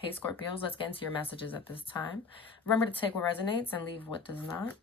Hey, Scorpios, let's get into your messages at this time. Remember to take what resonates and leave what does not.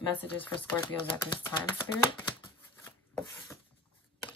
Messages for Scorpios at this time, Spirit. All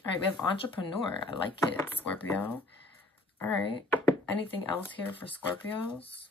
right, we have entrepreneur. I like it, Scorpio. All right. Anything else here for Scorpios?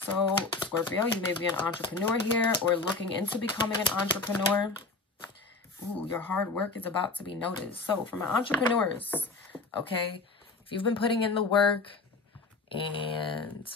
So, Scorpio, you may be an entrepreneur here or looking into becoming an entrepreneur. Ooh, your hard work is about to be noticed. So, for my entrepreneurs, okay, if you've been putting in the work and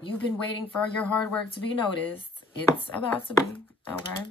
you've been waiting for your hard work to be noticed, it's about to be, okay?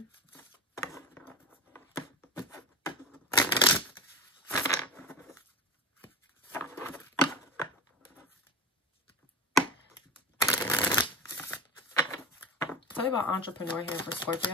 Tell me about entrepreneur here for Scorpio.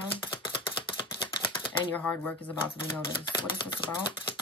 And your hard work is about to be noticed. What is this about?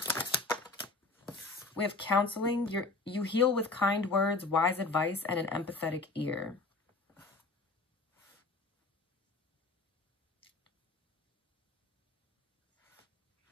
We have counseling. you you heal with kind words, wise advice, and an empathetic ear.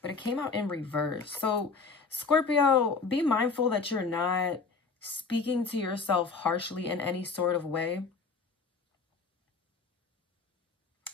But it came out in reverse. So, Scorpio, be mindful that you're not speaking to yourself harshly in any sort of way.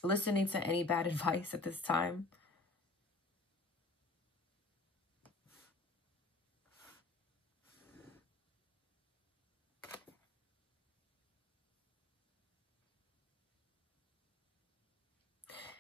Listening to any bad advice at this time.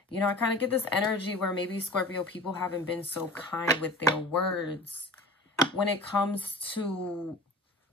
You know, I kind of get this energy where maybe Scorpio people haven't been so kind with their words when it comes to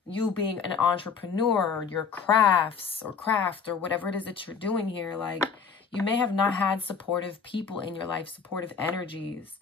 you being an entrepreneur, your crafts or craft or whatever it is that you're doing here. Like, you may have not had supportive people in your life, supportive energies.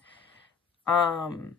Um,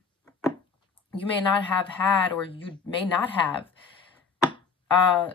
you may not have had or you may not have uh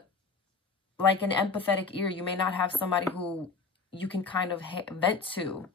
like an empathetic ear. You may not have somebody who you can kind of vent to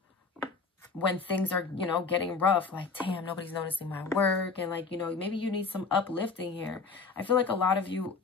when things are, you know, getting rough. Like, damn, nobody's noticing my work. And like, you know, maybe you need some uplifting here. I feel like a lot of you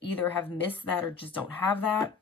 either have missed that or just don't have that.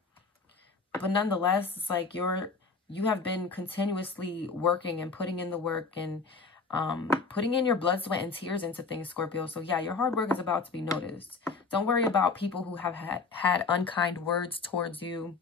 But nonetheless, it's like you're, you have been continuously working and putting in the work and um, putting in your blood, sweat, and tears into things, Scorpio. So yeah, your hard work is about to be noticed. Don't worry about people who have had, had unkind words towards you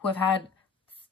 who have had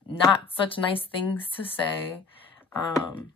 not such nice things to say, um,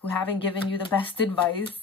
who haven't given you the best advice,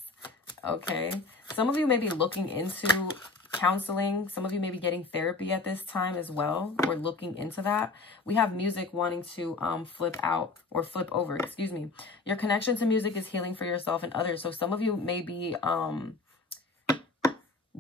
okay? Some of you may be looking into counseling. Some of you may be getting therapy at this time as well, or looking into that. We have music wanting to um, flip out or flip over, excuse me. Your connection to music is healing for yourself and others. So some of you may be um,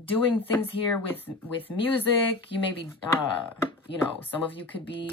doing things here with, with music. You may be... Uh, you know, some of you could be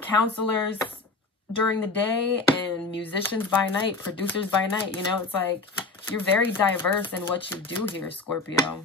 counselors during the day and musicians by night, producers by night. You know, it's like you're very diverse in what you do here, Scorpio.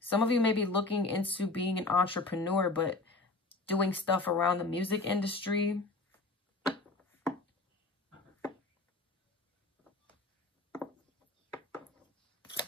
Some of you may be looking into being an entrepreneur, but doing stuff around the music industry.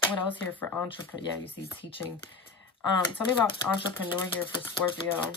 What else here for entrepreneur? Yeah, you see teaching. Um, tell me about entrepreneur here for Scorpio.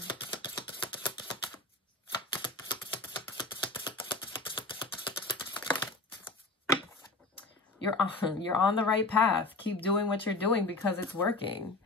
You're on, you're on the right path. Keep doing what you're doing because it's working.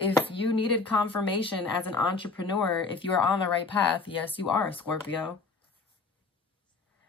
If you needed confirmation as an entrepreneur, if you are on the right path, yes, you are, a Scorpio.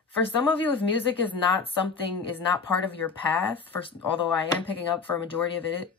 For some of you, if music is not something, is not part of your path, for, although I am picking up for a majority of it,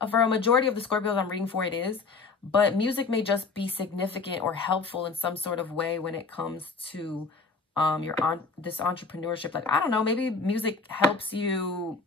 uh, for a majority of the Scorpios I'm reading for, it is. But music may just be significant or helpful in some sort of way when it comes to um, your on this entrepreneurship. Like, I don't know, maybe music helps you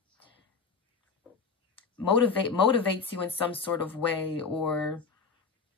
motivate, motivates you in some sort of way or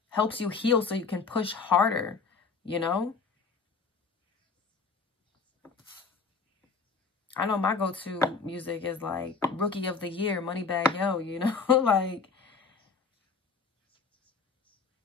helps you heal so you can push harder, you know? I know my go-to music is like Rookie of the Year, Moneybagg Yo, you know? like,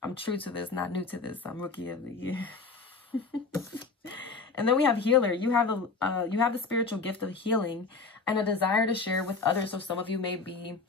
I'm true to this, not new to this. I'm Rookie of the Year. and then we have Healer. You have the uh, you have the spiritual gift of healing and a desire to share with others. So some of you may be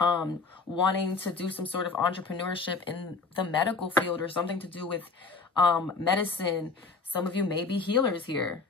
um, wanting to do some sort of entrepreneurship in the medical field or something to do with um, medicine. Some of you may be healers here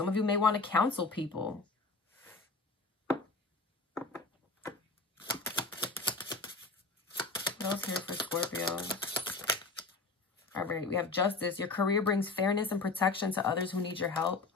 Some of you may want to counsel people. What else here for Scorpio? All right, we have justice. Your career brings fairness and protection to others who need your help.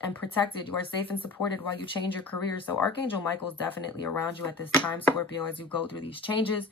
And protected. You are safe and supported while you change your career. So Archangel Michael is definitely around you at this time, Scorpio, as you go through these changes.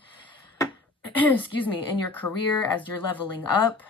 Excuse me, in your career as you're leveling up.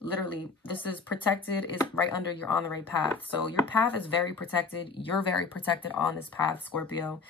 Literally, this is protected, is right under your on the right path. So your path is very protected. You're very protected on this path, Scorpio.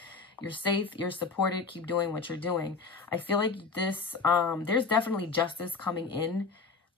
You're safe. You're supported. Keep doing what you're doing. I feel like this, um, there's definitely justice coming in.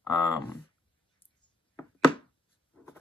Um,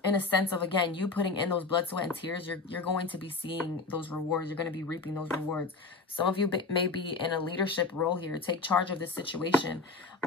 in a sense of, again, you putting in those blood, sweat, and tears, you're, you're going to be seeing those rewards. You're going to be reaping those rewards. Some of you be, may be in a leadership role here. Take charge of this situation.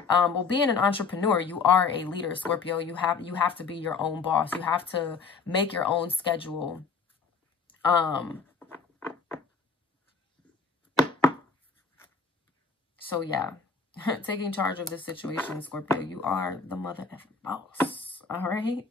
Um, well, being an entrepreneur, you are a leader, Scorpio. You have, you have to be your own boss. You have to make your own schedule. Um, So yeah, taking charge of this situation, Scorpio, you are the mother of boss. All right.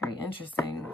Very interesting.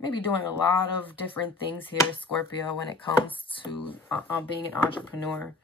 Maybe doing a lot of different things here, Scorpio, when it comes to uh, uh being an entrepreneur.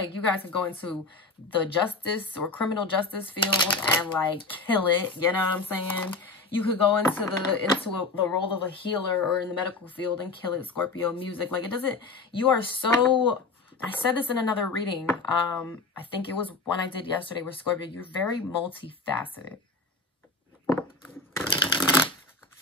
Like you guys could go into the justice or criminal justice field and like kill it. You know what I'm saying? You could go into the into a, the role of a healer or in the medical field and kill it. Scorpio music. Like it doesn't, you are so, I said this in another reading. Um, I think it was one I did yesterday with Scorpio. You're very multifaceted.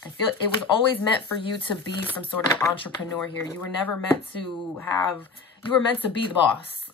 I feel it was always meant for you to be some sort of entrepreneur here. You were never meant to have you were meant to be the boss.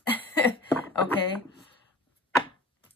okay.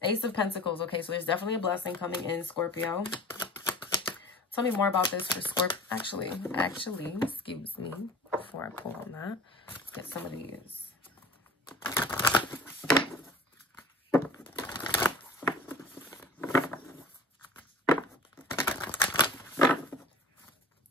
Ace of Pentacles. Okay, so there's definitely a blessing coming in, Scorpio. Tell me more about this for Scorpio. Actually, actually, excuse me, before I pull on that, get some of these.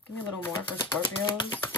Give me a little more for Scorpios.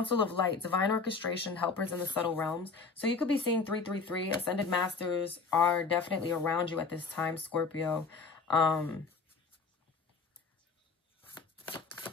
Council of Light, Divine Orchestration, Helpers in the Subtle Realms. So you could be seeing 333. Ascended Masters are definitely around you at this time, Scorpio. Um,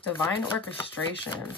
Divine Orchestration.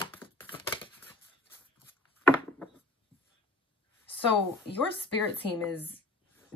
So your spirit team is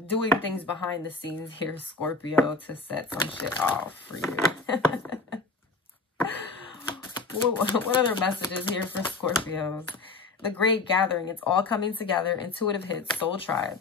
doing things behind the scenes here, Scorpio, to set some shit off for you. what other messages here for Scorpios? The Great Gathering. It's all coming together. Intuitive hits. Soul Tribe.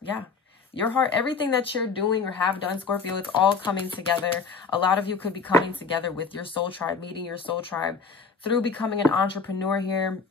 Yeah. Your heart, everything that you're doing or have done, Scorpio, it's all coming together. A lot of you could be coming together with your soul tribe, meeting your soul tribe through becoming an entrepreneur here.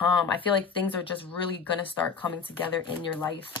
Um, I feel like things are just really going to start coming together in your life.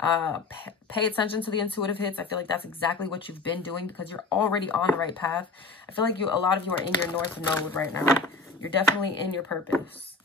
Uh, pay attention to the intuitive hits. I feel like that's exactly what you've been doing because you're already on the right path. I feel like you, a lot of you are in your north node right now. You're definitely in your purpose.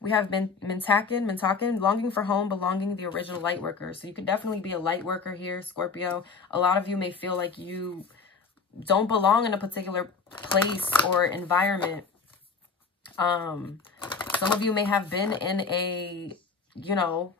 We have been Mintakan, Mintakan, longing for home, belonging the original light worker. So you could definitely be a light worker here, Scorpio. A lot of you may feel like you don't belong in a particular place or environment. Um, some of you may have been in a, you know,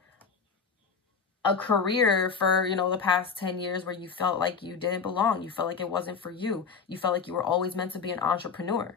a career for, you know, the past 10 years where you felt like you didn't belong. You felt like it wasn't for you. You felt like you were always meant to be an entrepreneur.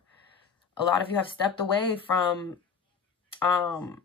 A lot of you have stepped away from um,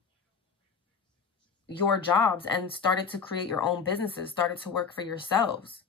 your jobs and started to create your own businesses, started to work for yourselves.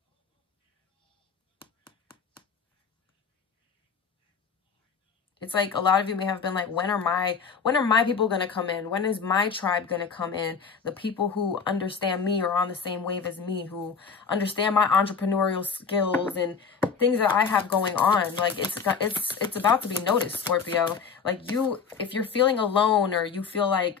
It's like a lot of you may have been like, when are my when are my people gonna come in? When is my tribe gonna come in? The people who understand me or on the same wave as me, who understand my entrepreneurial skills and things that I have going on. Like it's it's it's about to be noticed, Scorpio. Like you, if you're feeling alone or you feel like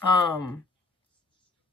um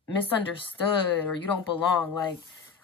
misunderstood or you don't belong, like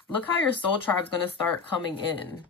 look how your soul tribe's gonna start coming in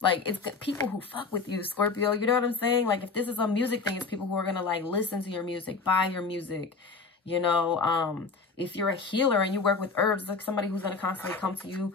Like, it's people who fuck with you, Scorpio. You know what I'm saying? Like, if this is a music thing, it's people who are going to, like, listen to your music, buy your music. You know, um, if you're a healer and you work with herbs, like somebody who's going to constantly come to you,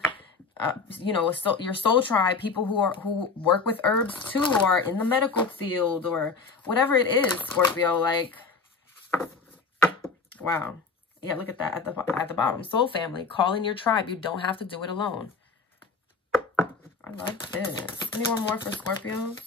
uh, you know, so, your soul tribe, people who are who work with herbs too, or in the medical field, or whatever it is, Scorpio. Like, wow. Yeah, look at that at the at the bottom. Soul family, call in your tribe. You don't have to do it alone. I love this. Anyone more for Scorpios?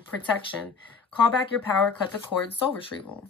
Protection. Call back your power, cut the cord, soul retrieval.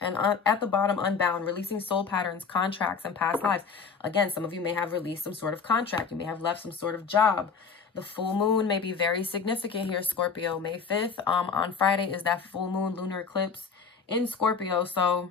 And at the bottom, unbound, releasing soul patterns, contracts, and past lives. Again, some of you may have released some sort of contract. You may have left some sort of job. The full moon may be very significant here, Scorpio. May 5th um, on Friday is that full moon lunar eclipse in Scorpio. So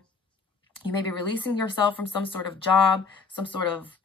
you may be releasing yourself from some sort of job, some sort of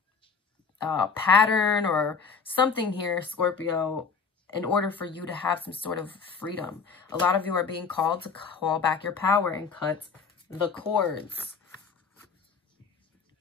uh, pattern or something here, Scorpio, in order for you to have some sort of freedom. A lot of you are being called to call back your power and cut the cords.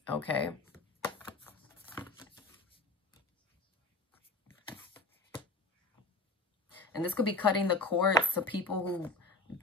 Okay. And this could be cutting the cords to people who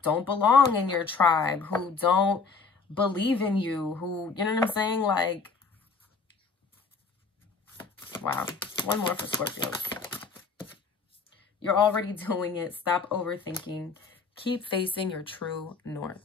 don't belong in your tribe, who don't believe in you, who, you know what I'm saying? Like, wow. One more for Scorpios. You're already doing it. Stop overthinking. Keep facing your true north.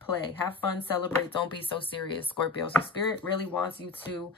Play. Have fun. Celebrate. Don't be so serious, Scorpio. So Spirit really wants you to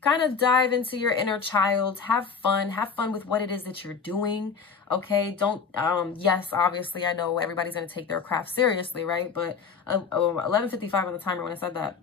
kind of dive into your inner child. Have fun. Have fun with what it is that you're doing okay? Don't um yes obviously i know everybody's going to take their craft seriously right? But uh, 11:55 on the timer when i said that.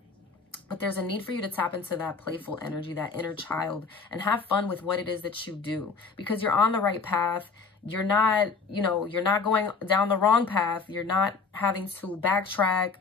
But there's a need for you to tap into that playful energy that inner child and have fun with what it is that you do. Because you're on the right path. You're not you know you're not going down the wrong path. You're not having to backtrack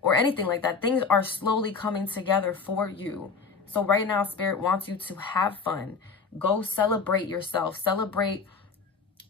or anything like that. Things are slowly coming together for you so right now, Spirit wants you to have fun. Go celebrate yourself. Celebrate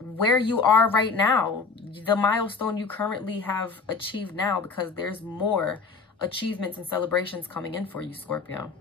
where you are right now, the milestone you currently have achieved now, because there's more achievements and celebrations coming in for you, Scorpio.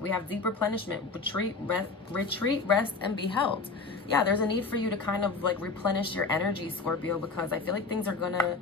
We have deep replenishment, retreat, rest, retreat, rest, and be held. Yeah, there's a need for you to kind of like replenish your energy, Scorpio, because I feel like things are going to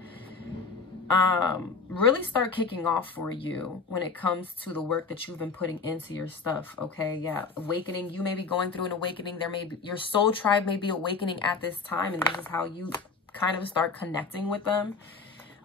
um, really start kicking off for you when it comes to the work that you've been putting into your stuff. Okay. Yeah. Awakening. You may be going through an awakening. There may be your soul tribe may be awakening at this time. And this is how you kind of start connecting with them.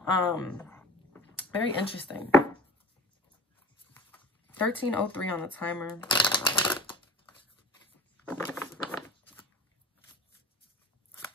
Um, very interesting. 1303 on the timer.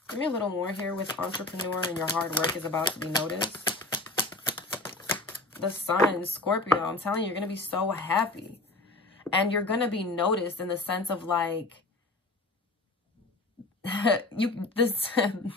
Give me a little more here with entrepreneur and your hard work is about to be noticed the sun, Scorpio, I'm telling you, you're going to be so happy. And you're going to be noticed in the sense of like, you, this,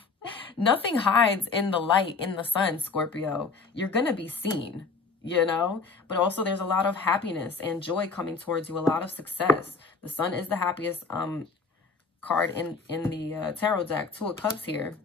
nothing hides in the light, in the sun, Scorpio. You're going to be seen, you know? But also there's a lot of happiness and joy coming towards you, a lot of success. The sun is the happiest um card in, in the uh, tarot deck. Two of Cups here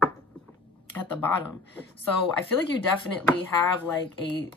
at the bottom. So I feel like you definitely have like a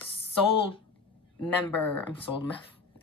soul member, I'm soul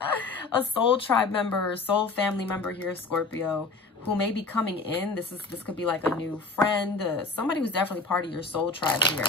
a soul tribe member, soul family member here, Scorpio, who may be coming in. This is this could be like a new friend, uh, somebody who's definitely part of your soul tribe here.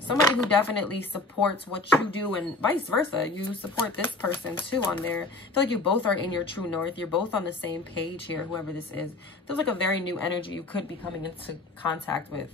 Somebody who definitely supports what you do and vice versa. You support this person too on there. I feel like you both are in your true north. You're both on the same page here, whoever this is. Feels like a very new energy you could be coming into contact with.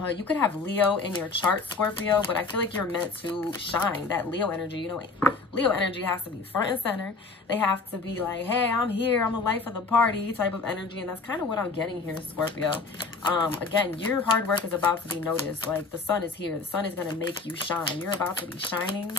Uh, you could have Leo in your chart, Scorpio, but I feel like you're meant to shine that Leo energy. You know, Leo energy has to be front and center. They have to be like, hey, I'm here. I'm the life of the party type of energy. And that's kind of what I'm getting here, Scorpio. Um, again, your hard work is about to be noticed. Like the sun is here. The sun is going to make you shine. You're about to be shining.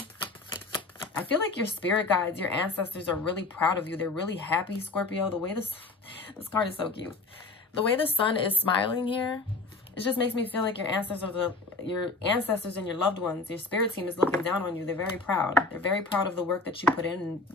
I feel like your spirit guides, your ancestors are really proud of you. They're really happy, Scorpio. The way this, this card is so cute. The way the sun is smiling here, it just makes me feel like your ancestors, are your ancestors and your loved ones, your spirit team is looking down on you. They're very proud. They're very proud of the work that you put in and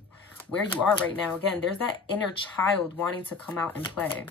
where you are right now. Again, there's that inner child wanting to come out and play.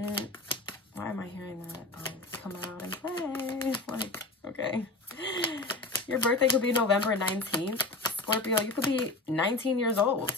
Mm, why am I hearing that? Um, come out and play. Like, okay. Your birthday could be November 19th. Scorpio, you could be 19 years old.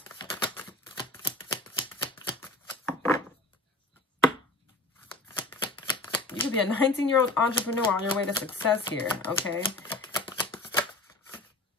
You could be a 19-year-old entrepreneur on your way to success here, okay?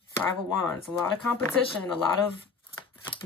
Five of Wands. A lot of competition, a lot of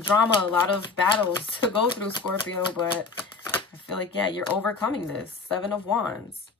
drama, a lot of battles to go through, Scorpio, but I feel like, yeah, you're overcoming this. Seven of Wands.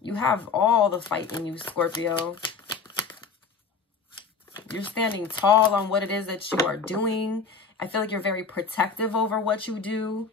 You have all the fight in you, Scorpio. You're standing tall on what it is that you are doing. I feel like you're very protective over what you do.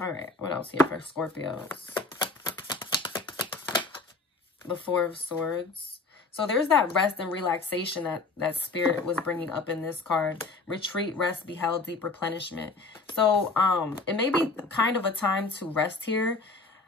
All right, what else here for Scorpios? The Four of Swords. So there's that rest and relaxation that that spirit was bringing up in this card. Retreat, rest, be held, deep replenishment. So um, it may be kind of a time to rest here.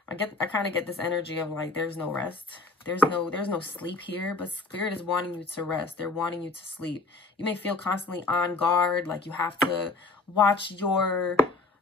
I get, I kind of get this energy of like, there's no rest. There's no, there's no sleep here, but spirit is wanting you to rest. They're wanting you to sleep. You may feel constantly on guard, like you have to watch your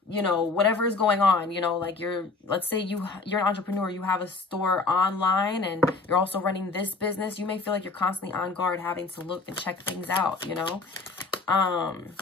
you know, whatever is going on, you know, like you're, let's say you, you're an entrepreneur, you have a store online and you're also running this business. You may feel like you're constantly on guard, having to look and check things out, you know. Um,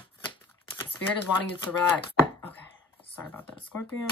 Spirit is wanting you to relax. Okay. Sorry about that, Scorpio.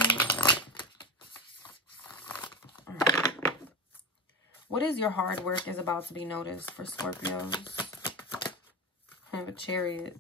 What is your hard work is about to be noticed for Scorpios? I have a chariot.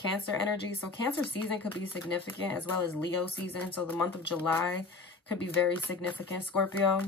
Cancer energy. So Cancer season could be significant as well as Leo season. So the month of July could be very significant, Scorpio.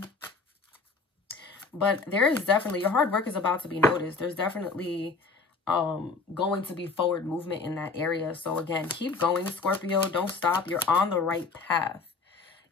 But there is definitely, your hard work is about to be noticed. There's definitely um going to be forward movement in that area. So again, keep going, Scorpio. Don't stop. You're on the right path.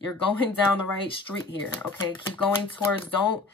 You're going down the right street here, okay? Keep going towards, don't,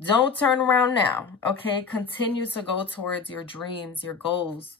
don't turn around now, okay? Continue to go towards your dreams, your goals,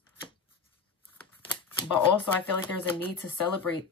but also, I feel like there's a need to celebrate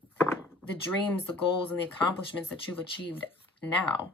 the dreams, the goals, and the accomplishments that you've achieved now.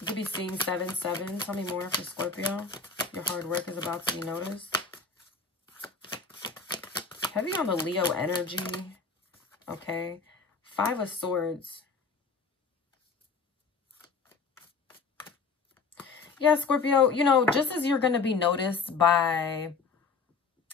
You could be seeing 7-7. Tell me more for Scorpio. Your hard work is about to be noticed. Heavy on the Leo energy. Okay. Five of Swords. Yeah, Scorpio, you know, just as you're going to be noticed by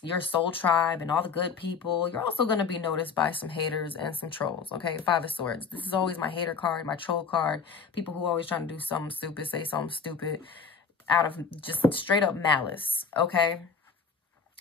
your soul tribe and all the good people, you're also going to be noticed by some haters and some trolls, okay? Five of Swords. This is always my hater card, my troll card. People who always trying to do something stupid, say something stupid out of just straight up malice, okay?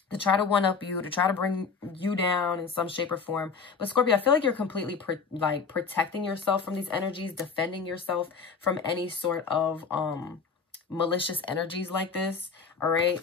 To try to one-up you, to try to bring you down in some shape or form. But Scorpio, I feel like you're completely, like, protecting yourself from these energies, defending yourself from any sort of, um malicious energies like this, all right?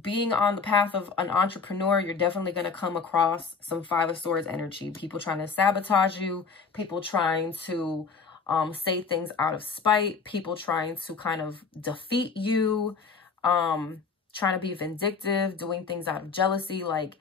Being on the path of an entrepreneur, you're definitely going to come across some Five of Swords energy. People trying to sabotage you, people trying to um, say things out of spite, people trying to kind of defeat you, um, trying to be vindictive, doing things out of jealousy, like,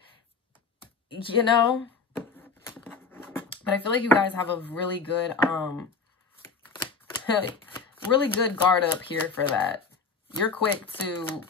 you know. But I feel like you guys have a really good, um, really good guard up here for that. You're quick to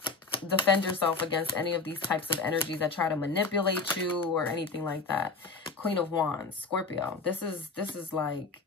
defend yourself against any of these types of energies that try to manipulate you or anything like that. Queen of Wands, Scorpio. This is this is like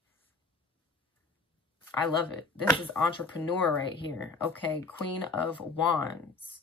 I love it. This is entrepreneur right here. Okay, Queen of Wands.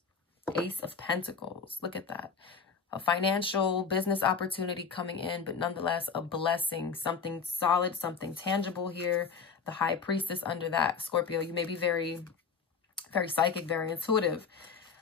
Ace of Pentacles. Look at that. A financial business opportunity coming in, but nonetheless a blessing. Something solid, something tangible here the high priestess under that. Scorpio, you may be very, very psychic, very intuitive.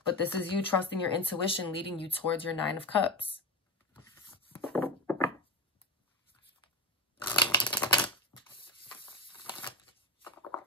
But this is you trusting your intuition, leading you towards your nine of cups.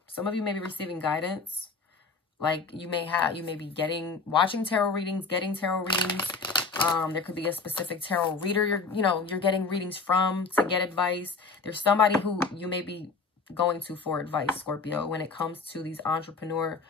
Some of you may be receiving guidance. Like you may have, you may be getting, watching tarot readings, getting tarot readings. Um, there could be a specific tarot reader you're, you know, you're getting readings from to get advice. There's somebody who you may be going to for advice, Scorpio, when it comes to these entrepreneur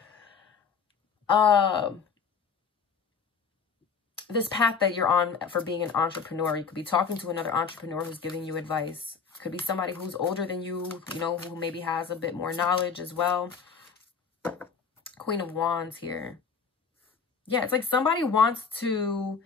uh, this path that you're on for being an entrepreneur. You could be talking to another entrepreneur who's giving you advice. Could be somebody who's older than you, you know, who maybe has a bit more knowledge as well. Queen of Wands here. Yeah, it's like somebody wants to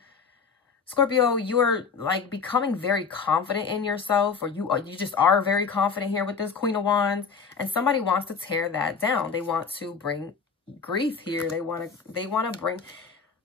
Scorpio, you're like becoming very confident in yourself or you uh, you just are very confident here with this Queen of Wands and somebody wants to tear that down. They want to bring grief here. They want to they want to bring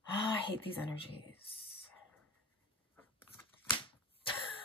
oh, I hate these energies.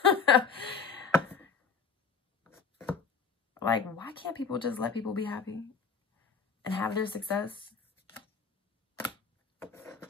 like why can't people just let people be happy and have their success?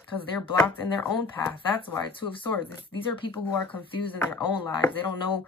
Because they're blocked in their own path. That's why. Two of Swords. These are people who are confused in their own lives. They don't know.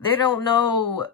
They don't know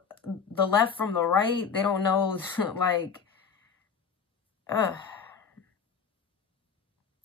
the left from the right. They don't know, like, uh.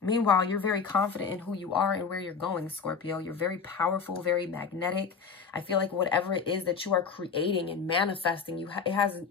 Meanwhile, you're very confident in who you are and where you're going, Scorpio. You're very powerful, very magnetic. I feel like whatever it is that you are creating and manifesting, you ha it has,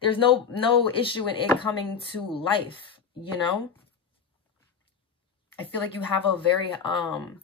there's no no issue in it coming to life, you know? I feel like you have a very um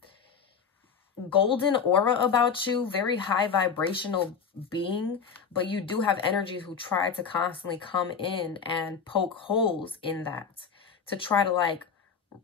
golden aura about you, very high vibrational being, but you do have energies who try to constantly come in and poke holes in that to try to like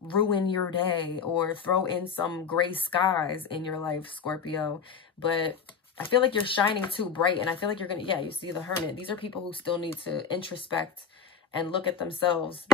ruin your day or throw in some gray skies in your life, Scorpio. But I feel like you're shining too bright and I feel like you're going to, yeah, you see the hermit. These are people who still need to introspect and look at themselves.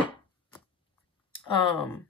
Um,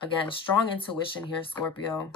Again, strong intuition here, Scorpio.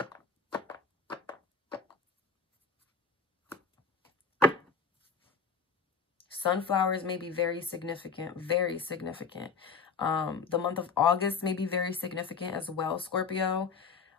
Sunflowers may be very significant, very significant. Um, the month of August may be very significant as well, Scorpio.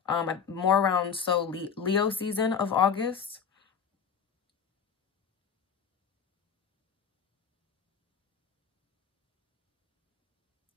Um, more around so Leo season of August.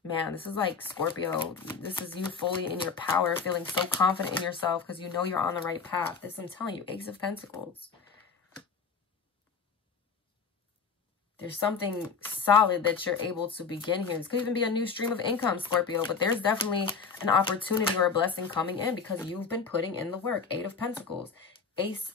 Man, this is like Scorpio. This is you fully in your power, feeling so confident in yourself because you know you're on the right path. This, I'm telling you, Ace of Pentacles. There's something solid that you're able to begin here. This could even be a new stream of income, Scorpio, but there's definitely an opportunity or a blessing coming in because you've been putting in the work. Eight of Pentacles, Ace,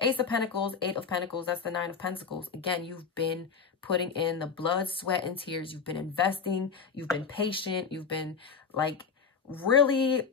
Ace of Pentacles, Eight of Pentacles, that's the Nine of Pentacles. Again, you've been putting in the blood, sweat, and tears. You've been investing. You've been patient. You've been like really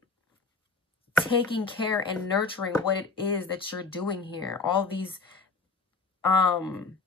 taking care and nurturing what it is that you're doing here. All these, um,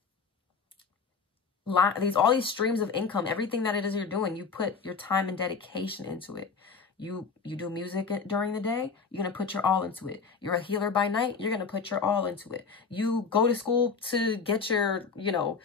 these all these streams of income, everything that it is you're doing, you put your time and dedication into it. You you do music during the day, you're going to put your all into it. You're a healer by night, you're going to put your all into it. You go to school to get your, you know,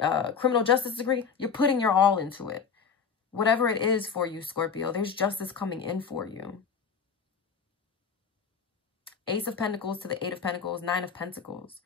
uh, criminal justice degree, you're putting your all into it. Whatever it is for you, Scorpio, there's justice coming in for you. Ace of Pentacles to the Eight of Pentacles, Nine of Pentacles.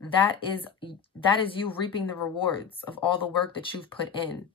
That is, that is you reaping the rewards of all the work that you've put in.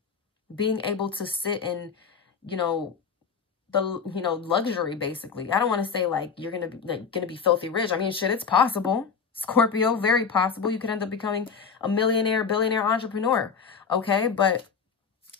Being able to sit and, you know, the, you know, luxury, basically. I don't want to say, like, you're to be, like, to be filthy rich. I mean, shit, it's possible. Scorpio, very possible. You could end up becoming a millionaire, billionaire entrepreneur. Okay, but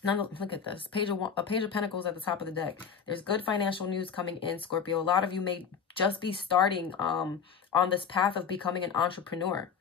none, look at this. Page of, a page of Pentacles at the top of the deck. There's good financial news coming in, Scorpio. A lot of you may just be starting um, on this path of becoming an entrepreneur.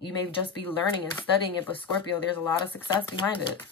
You may just be learning and studying it, but Scorpio, there's a lot of success behind it.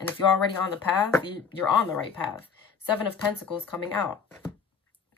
And if you're already on the path, you're on the right path. Seven of Pentacles coming out. I'm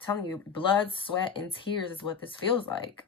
telling you, blood, sweat, and tears is what this feels like.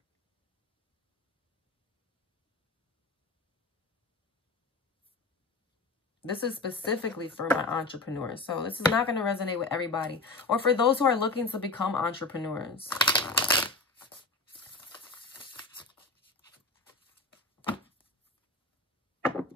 This is specifically for my entrepreneurs. So this is not going to resonate with everybody. Or for those who are looking to become entrepreneurs.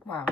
Wow.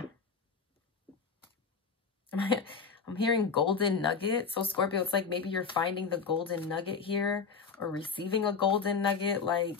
I'm hearing golden nugget. So Scorpio, it's like maybe you're finding the golden nugget here or receiving a golden nugget. Like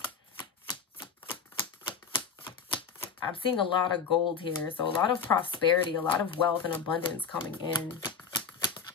I'm seeing a lot of gold here. So a lot of prosperity, a lot of wealth and abundance coming in.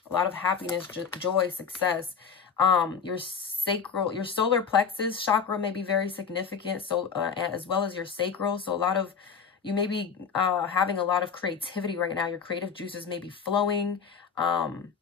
A lot of happiness, joy, success. Um, your sacral, your solar plexus chakra may be very significant, so uh, as well as your sacral. So a lot of, you may be uh, having a lot of creativity right now. Your creative juices may be flowing. Um,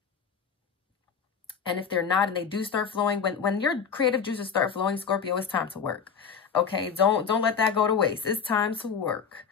And if they're not and they do start flowing, when, when your creative juices start flowing, Scorpio, it's time to work. Okay, don't don't let that go to waste. It's time to work.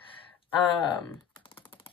Um,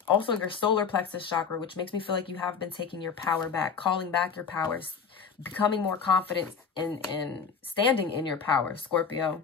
also your solar plexus chakra, which makes me feel like you have been taking your power back, calling back your powers, becoming more confident in, in standing in your power, Scorpio.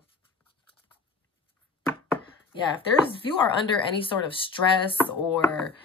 Yeah, if there's, if you are under any sort of stress or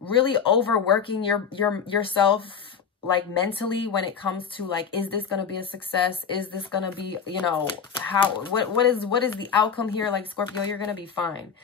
really overworking your, your, yourself, like mentally when it comes to like, is this going to be a success? Is this going to be, you know, how, what, what is, what is the outcome here? Like Scorpio, you're going to be fine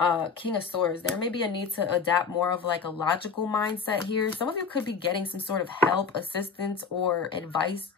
uh, King of Swords, there may be a need to adapt more of like a logical mindset here. Some of you could be getting some sort of help, assistance, or advice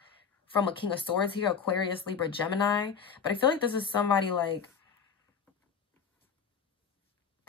from a King of Swords here, Aquarius, Libra, Gemini. But I feel like this is somebody like,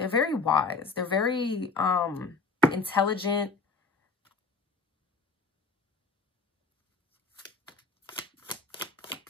they're very wise. They're very um, intelligent.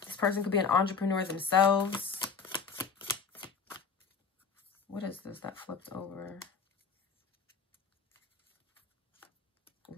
This person could be an entrepreneur themselves. What is this that flipped over?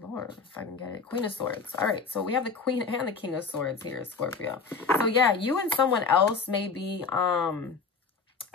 Lord, if I can get it. Queen of Swords. All right, so we have the Queen and the King of Swords here, Scorpio. So yeah, you and someone else may be um,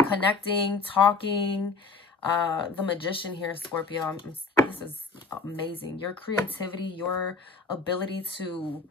connecting, talking. Uh, the Magician here, Scorpio. I'm, this is amazing. Your creativity, your ability to...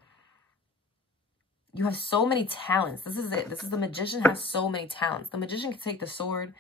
You have so many talents. This is it. This is the Magician has so many talents. The Magician can take the sword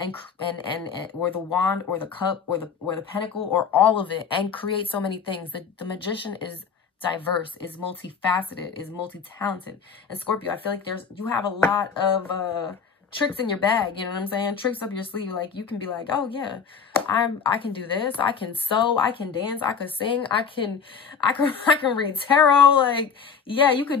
and and and, and or the wand or the cup or the or the pentacle or all of it and create so many things. The the magician is diverse, is multifaceted, is multi-talented. And Scorpio, I feel like there's you have a lot of uh tricks in your bag, you know what I'm saying? Tricks up your sleeve. Like you can be like, oh yeah, I'm I can do this, I can sew, I can dance, I can sing, I can I can I can read tarot. Like, yeah, you could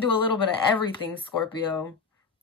do a little bit of everything, Scorpio.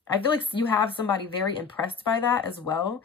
I feel like you have somebody very impressed by that as well.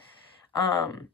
Um,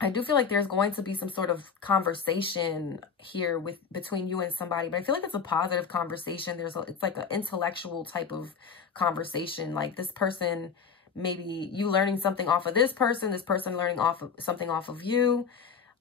I do feel like there's going to be some sort of conversation here with between you and somebody, but I feel like it's a positive conversation. There's a, it's like an intellectual type of conversation. Like this person, maybe you learning something off of this person, this person learning off of something off of you.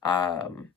Um,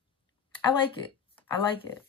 I like it. I like it.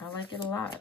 I like it a lot.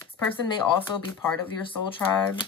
This person may also be part of your soul tribe.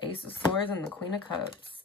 Ace of Swords and the Queen of Cups.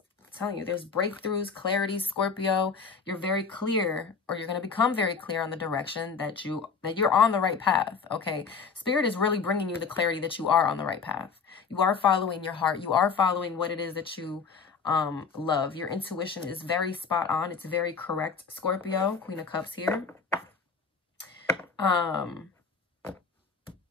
Telling you, there's breakthroughs, clarity, Scorpio. You're very clear, or you're going to become very clear on the direction that, you, that you're on the right path, okay? Spirit is really bringing you the clarity that you are on the right path. You are following your heart. You are following what it is that you um, love. Your intuition is very spot on. It's very correct, Scorpio. Queen of Cups here. Um,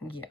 yeah.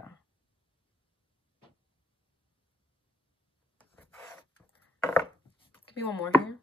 Give me one more here.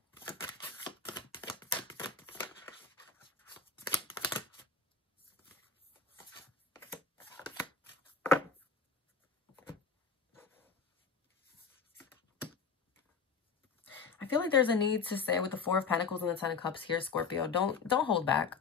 I feel like there's a need to say with the Four of Pentacles and the Ten of Cups here, Scorpio, don't, don't hold back.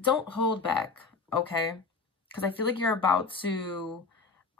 Don't hold back, okay? Because I feel like you're about to,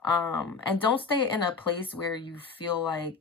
um, and don't stay in a place where you feel like,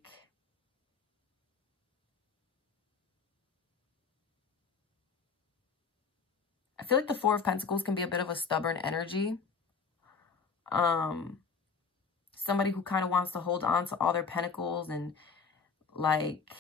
I feel like the Four of Pentacles can be a bit of a stubborn energy. Um, somebody who kind of wants to hold on to all their pentacles and like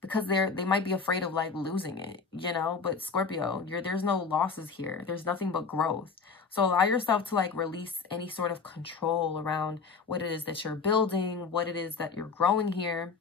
because they're they might be afraid of like losing it you know? But scorpio you're there's no losses here. There's nothing but growth. So allow yourself to like release any sort of control around what it is that you're building what it is that you're growing here.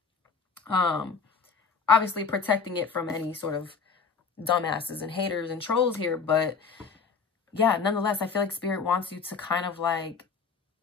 Um obviously protecting it from any sort of dumbasses and haters and trolls here but yeah nonetheless i feel like spirit wants you to kind of like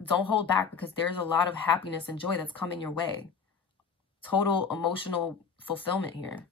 don't hold back because there's a lot of happiness and joy that's coming your way. Total emotional fulfillment here.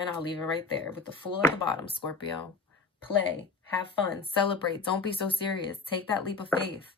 And I'll leave it right there with the Fool at the bottom, Scorpio. Play, Have fun. Celebrate. Don't be so serious. Take that leap of faith.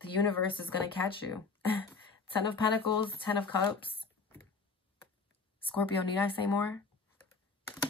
The universe is going to catch you. Ten of Pentacles, Ten of Cups. Scorpio, need I say more?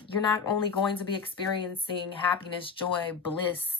You're not only going to be experiencing happiness, joy, bliss,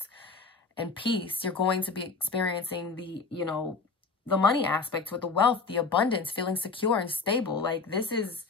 and peace. You're going to be experiencing the, you know, the money aspect with the wealth, the abundance, feeling secure and stable. Like this is,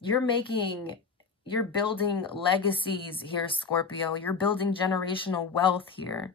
you're making, you're building legacies here, Scorpio. You're building generational wealth here.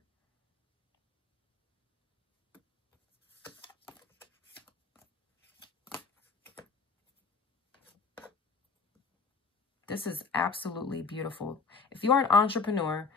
This is absolutely beautiful. If you are an entrepreneur,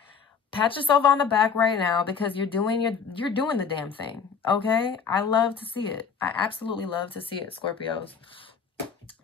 pat yourself on the back right now because you're doing your you're doing the damn thing. Okay? I love to see it. I absolutely love to see it, Scorpios.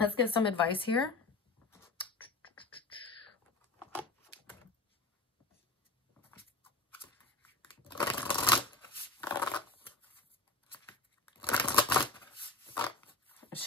Let's get some advice here.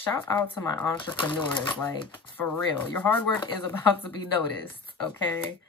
shout out to my entrepreneurs. Like, for real. Your hard work is about to be noticed, okay?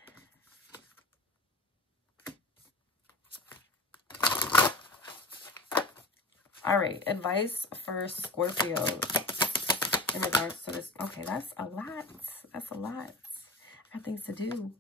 All right, advice for Scorpio in regards to this. Okay, that's a lot. That's a lot. I have things to do.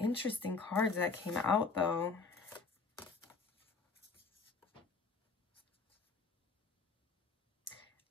Interesting cards that came out, though.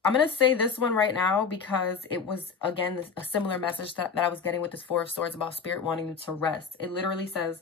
I'm going to say this one right now because it was, again, a similar message that, that I was getting with this Four of Swords about Spirit wanting you to rest. It literally says,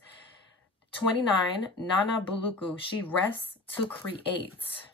29, Nana Buluku, she rests to create.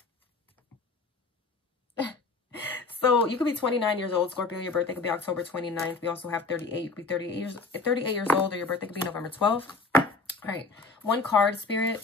So you could be 29 years old, Scorpio. Your birthday could be October 29th. We also have 38. You could be 38 years, 38 years old, or your birthday could be November 12th. All right. One card, Spirit.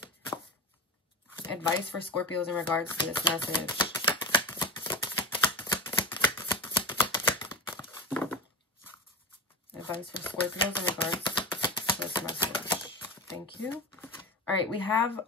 Advice for Scorpios in regards to this message. advice for Scorpios in regards to this message. Thank you. All right, we have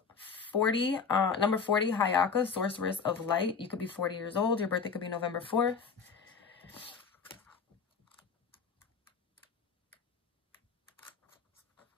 40, uh, number 40, Hayaka, Sorceress of Light. You could be 40 years old. Your birthday could be November 4th.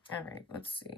All right, let's see.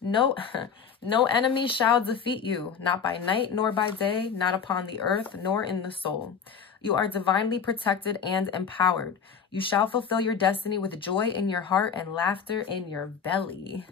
No, no enemy shall defeat you, not by night nor by day, not upon the earth nor in the soul. You are divinely protected and empowered. You shall fulfill your destiny with joy in your heart and laughter in your belly.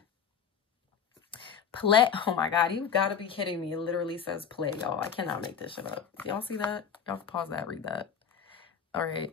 Play. Oh my God, you've got to be kidding me. It literally says play, y'all. I cannot make this shit up. Y'all see that? Y'all pause that, read that. All right.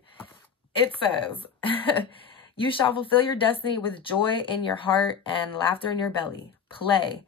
It says, you shall fulfill your destiny with joy in your heart and laughter in your belly. Play.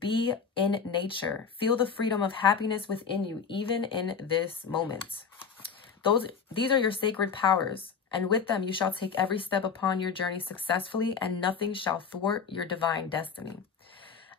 Be in nature. Feel the freedom of happiness within you, even in this moment. Those, these are your sacred powers and with them you shall take every step upon your journey successfully, and nothing shall thwart your divine destiny.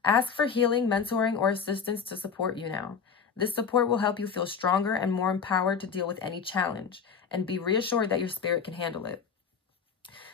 Ask for healing, mentoring, or assistance to support you now. This support will help you feel stronger and more empowered to deal with any challenge, and be reassured that your spirit can handle it.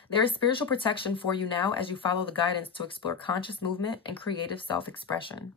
There is spiritual protection for you now as you follow the guidance to explore conscious movement and creative self-expression.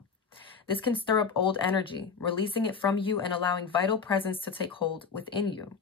This can stir up old energy, releasing it from you and allowing vital presence to take hold within you.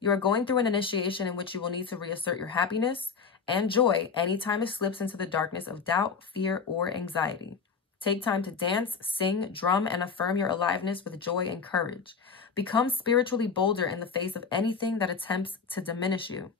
You are going through an initiation in which you will need to reassert your happiness and joy anytime it slips into the darkness of doubt, fear, or anxiety. Take time to dance, sing, drum, and affirm your aliveness with joy and courage. Become spiritually bolder in the face of anything that attempts to diminish you.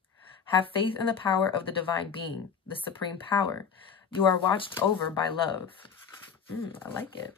Have faith in the power of the divine being, the supreme power. You are watched over by love. Mm, I like it.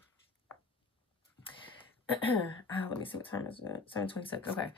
ah, let me see what time is it. 726. Okay.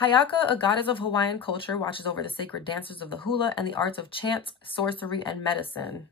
Hayaka, a goddess of Hawaiian culture, watches over the sacred dancers of the hula and the arts of chant, sorcery, and medicine.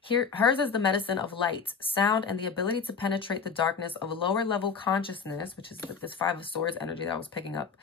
Here, hers is the medicine of light, sound, and the ability to penetrate the darkness of lower level consciousness, which is this five of swords energy that I was picking up,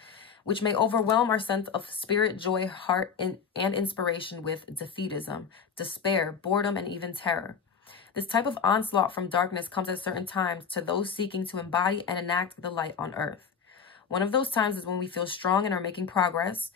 which may overwhelm our sense of spirit, joy, heart, and inspiration with defeatism, despair, boredom, and even terror. This type of onslaught from darkness comes at certain times to those seeking to embody and enact the light on earth. One of those times is when we feel strong and are making progress,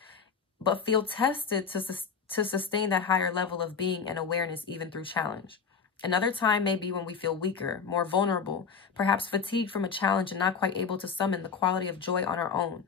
but feel tested to, to sustain that higher level of being and awareness even through challenge. Another time may be when we feel weaker, more vulnerable, perhaps fatigued from a challenge and not quite able to summon the quality of joy on our own.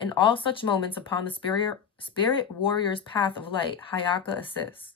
In all such moments upon the spirit, spirit warrior's path of light, Hayaka assists.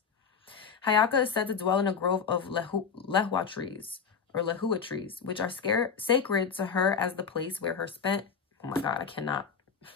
Hayaka is said to dwell in a grove of lehu, lehua trees, or lehua trees, which are sacred to her as the place where her spent... Oh my god, I cannot.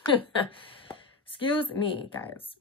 Excuse me, guys.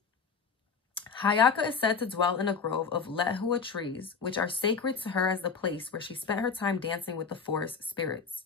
Hayaka is said to dwell in a grove of lehua trees, which are sacred to her as the place where she spent her time dancing with the forest spirits.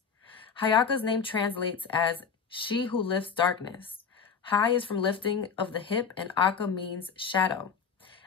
Hayaka's name translates as she who lifts darkness. Hai is from lifting of the hip, and Aka means shadow.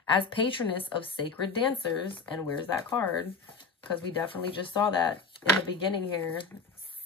As patroness of sacred dancers, and where's that card? Because we definitely just saw that in the beginning here.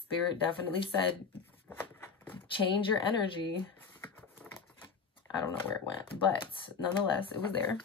Spirit definitely said, change your energy. I don't know where it went, but nonetheless, it was there.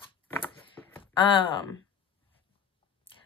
Um,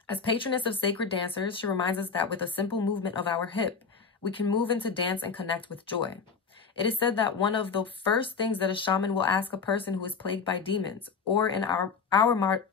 as patroness of sacred dancers, she reminds us that with a simple movement of our hip, we can move into dance and connect with joy. It is said that one of the first things that a shaman will ask a person who is plagued by demons, or in our our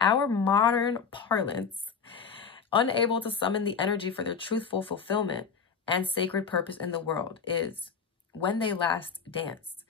our modern parlance, unable to summon the energy for their truthful fulfillment and sacred purpose in the world, is when they last danced.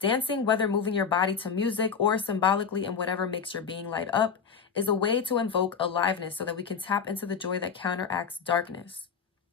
Dancing, whether moving your body to music or symbolically in whatever makes your being light up, is a way to invoke aliveness so that we can tap into the joy that counteracts darkness.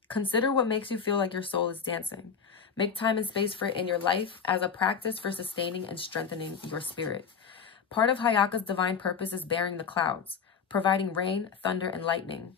Consider what makes you feel like your soul is dancing. Make time and space for it in your life as a practice for sustaining and strengthening your spirit. Part of Hayaka's divine purpose is bearing the clouds, providing rain, thunder, and lightning.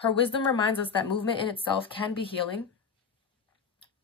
Her wisdom reminds us that movement in itself can be healing.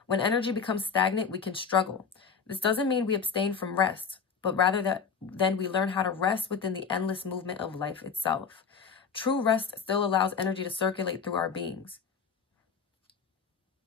When energy becomes stagnant, we can struggle. This doesn't mean we abstain from rest, but rather that then we learn how to rest within the endless movement of life itself. True rest still allows energy to circulate through our beings.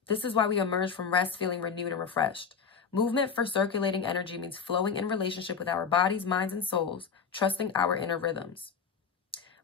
This is why we emerge from rest feeling renewed and refreshed. Movement for circulating energy means flowing in relationship with our bodies, minds, and souls, trusting our inner rhythms.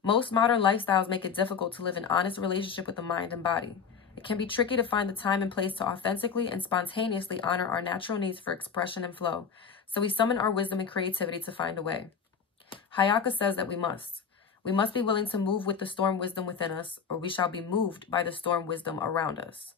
Most modern lifestyles make it difficult to live an honest relationship with the mind and body. It can be tricky to find the time and place to authentically and spontaneously honor our natural needs for expression and flow, so we summon our wisdom and creativity to find a way. Hayaka says that we must. We must be willing to move with the storm wisdom within us, or we shall be moved by the storm wisdom around us.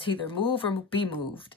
To either move or be moved.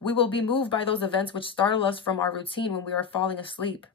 We will be moved by those events which startle us from our routine when we are falling asleep,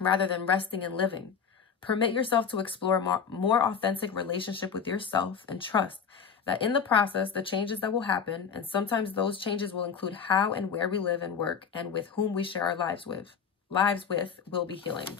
rather than resting and living. Permit yourself to explore a more, more authentic relationship with yourself and trust that in the process, the changes that will happen, and sometimes those changes will include how and where we live and work and with whom we share our lives with, lives with will be healing.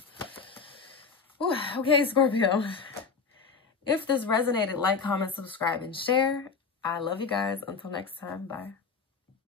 Ooh, okay, Scorpio. If this resonated, like, comment, subscribe, and share. I love you guys. Until next time, bye.